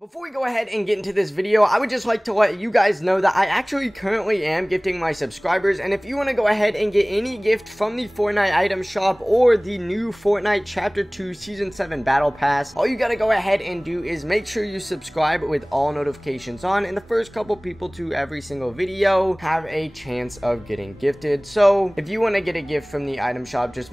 Before we go ahead and get into this video, I would just like to let you guys know that I actually currently am gifting my subscribers, and if you want to go ahead and get any gift from the Fortnite item shop or the new Fortnite Chapter 2 Season 7 Battle Pass, all you gotta go ahead and do is make sure you subscribe with all notifications on, and the first couple people to every single video have a chance of getting gifted. So, if you want to get a gift from the item shop, just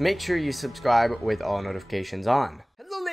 make sure you subscribe with all notifications on.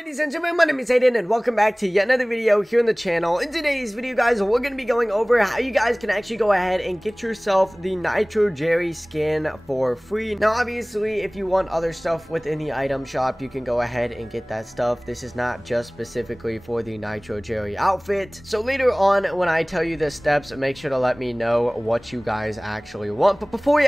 Ladies and gentlemen, my name is Ayden and welcome back to yet another video here on the channel. In today's video guys, we're going to be going over how you guys can actually go ahead and get yourself the Nitro Jerry skin for free. Now obviously, if you want other stuff within the item shop, you can go ahead and get that stuff. This is not just specifically for the Nitro Jerry outfit. So later on, when I tell you the steps, make sure to let me know what you guys actually want. But before we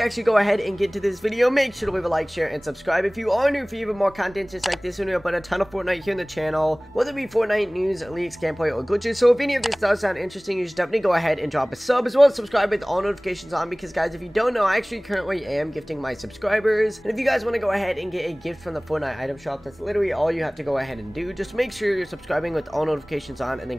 actually go ahead and get to this video, make sure to leave a like, share, and subscribe. If you are new for even more content just like this, we're a ton of Fortnite here on the channel, whether it be Fortnite news, leaks, gameplay, or glitches. So if any of this does sound interesting, you should definitely go ahead and drop a sub as well as subscribe with all notifications on because guys, if you don't know, I actually currently am gifting my subscribers. And if you guys want to go ahead and get a gift from the Fortnite item shop, that's literally all you have to go ahead and do. Just make sure you're subscribing with all notifications on and then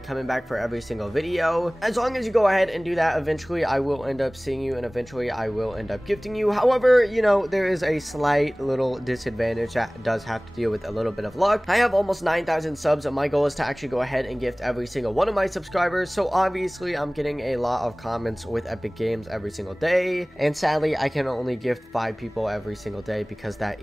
coming back for every single video. As long as you go ahead and do that, eventually I will end up seeing you and eventually I will end up gifting you. However, you know, there is a slight little disadvantage that does have to deal with a little bit of luck. I have almost 9,000 subs and my goal is to actually go ahead and gift every single one of my subscribers. So obviously I'm getting a lot of comments with Epic Games every single day. And sadly, I can only gift five people every single day because that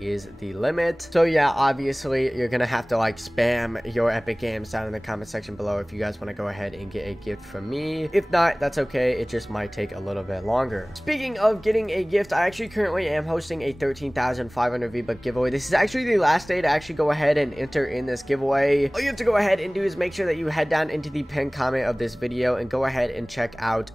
is the limit. So yeah, obviously you're going to have to like spam your Epic Games down in the comment section below if you guys want to go ahead and get a gift from me. If not, that's okay. It just might take a little bit longer. Speaking of getting a gift, I actually currently am hosting a 13,500 V-Buck giveaway. This is actually the last day to actually go ahead and enter in this giveaway. All you have to go ahead and do is make sure that you head down into the pinned comment of this video and go ahead and check out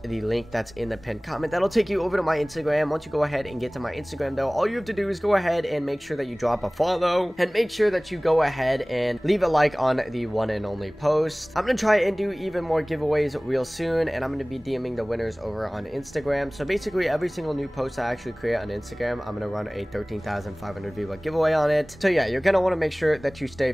the link that's in the pinned comment. That'll take you over to my Instagram. Once you go ahead and get to my Instagram though, all you have to do is go ahead and make sure that you drop a follow and make sure that you go ahead and leave a like on the one and only post. I'm going to try and do even more giveaways real soon and I'm going to be DMing the winners over on Instagram. So basically every single new post I actually create on Instagram, I'm going to run a 13,500 view giveaway on it. So yeah, you're going to want to make sure that you stay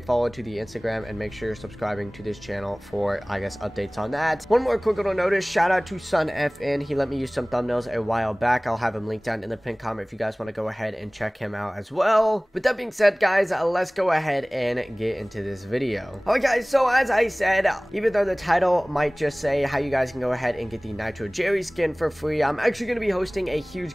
followed to the Instagram and make sure you're subscribing to this channel for, I guess, updates on that. One more quick little notice, shout out to Sun FN. He let me use some thumbnails a while back. I'll have him linked down in the pinned comment if you guys want to go ahead and check him out as well. With that being said, guys, uh, let's go ahead and get into this video. Alright guys, so as I said, even though the title might just say how you guys can go ahead and get the Nitro Jerry skin for free, I'm actually going to be hosting a huge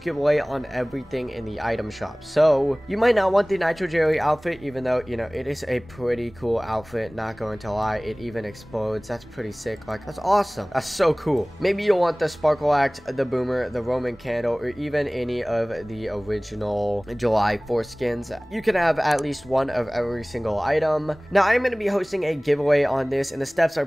giveaway on everything in the item shop. So, you might not want the Nitro Jerry outfit, even though, you know, it is a pretty cool outfit, not going to lie. It even explodes. That's pretty sick. Like, that's awesome. That's so cool. Maybe you'll want the Sparkle Axe, the Boomer, the Roman Candle, or even any of the original July 4 skins. You can have at least one of every single item. Now, I'm going to be hosting a giveaway on this, and the steps are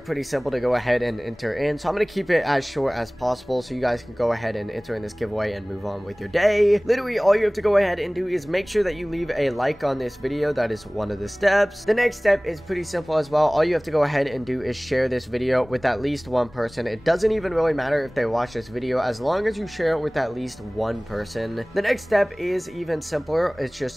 pretty simple to go ahead and enter in. So, I'm going to keep it as short as possible so you guys can go ahead and enter in this giveaway and move on with your day. Literally, all you have to go ahead and do is make sure that you leave a like on this video. That is one of the steps. The next step is pretty simple as well. All you have to go ahead and do is share this video with at least one person. It doesn't even really matter if they watch this video as long as you share it with at least one person. The next step is even simpler. It's just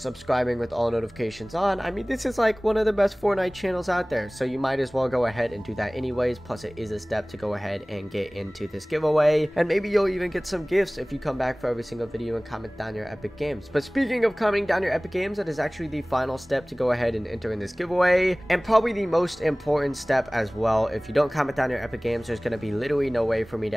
subscribing with all notifications on. I mean, this is like one of the best Fortnite channels out there, so you might as well go ahead and do that anyways. Plus, it is a step to go ahead and get into this giveaway, and maybe you'll even get some gifts if you come back for every single video and comment down your epic games. But speaking of commenting down your epic games, that is actually the final step to go ahead and enter in this giveaway, and probably the most important step as well. If you don't comment down your epic games, there's going to be literally no way for me to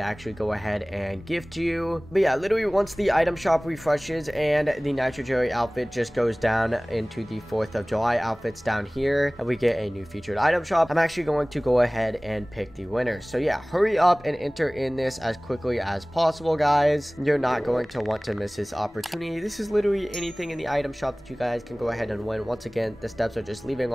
actually go ahead and gift you. But yeah, literally once the item shop refreshes and the Nitro Jerry outfit just goes down into the 4th of July outfits down here, and we get a new featured item shop, I'm actually going to go ahead and pick the winners. So yeah, hurry up and enter in this as quickly as possible, guys. You're not going to want to miss this opportunity. This is literally anything in the item shop that you guys can go ahead and win. Once again, the steps are just leaving a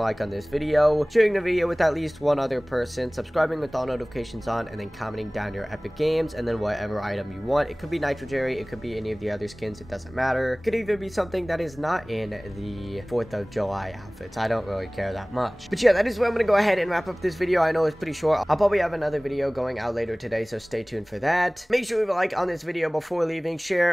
like on this video, sharing the video with at least one other person, subscribing with all notifications on, and then commenting down your epic games, and then whatever item you want. It could be Nitro Jerry, it could be any of the other skins, it doesn't matter. It could even be something that is not in the 4th of July outfits. I don't really care that much. But yeah, that is where I'm going to go ahead and wrap up this video. I know it's pretty short. I'll probably have another video going out later today, so stay tuned for that. Make sure you like on this video before leaving. Share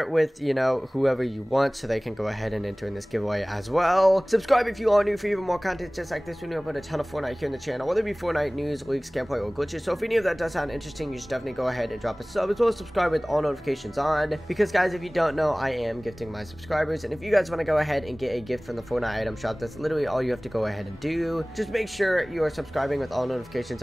it with, you know, whoever you want so they can go ahead and enter in this giveaway as well. Subscribe if you are new for even more content just like this one we upload a ton of Fortnite here in the channel, whether it be Fortnite news, leaks, gameplay, or glitches. So if any of that does sound interesting, you should definitely go ahead and drop a sub as well as subscribe with all notifications on. Because guys, if you don't know, I am gifting my subscribers. And if you guys want to go ahead and get a gift from the Fortnite item shop, that's literally all you have to go ahead and do. Just make sure you are subscribing with all notifications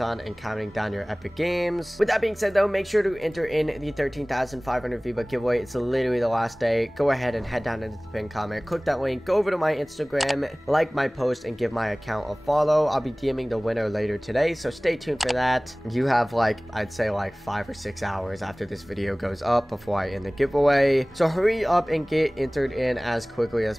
on and counting down your epic games. With that being said though, make sure to enter in the 13,500 V-Buck giveaway. It's literally the last day. Go ahead and head down into the pinned comment, click that link, go over to my Instagram, like my post, and give my account a follow. I'll be DMing the winner later today, so stay tuned for that. You have like, I'd say like five or six hours after this video goes up before I end the giveaway. So hurry up and get entered in as quickly as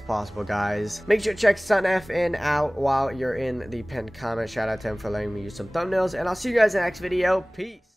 possible, guys. Make sure to check SunFN out while you're in the pinned comment. Shout out to him for letting me use some thumbnails, and I'll see you guys in the next video. Peace.